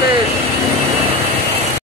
this.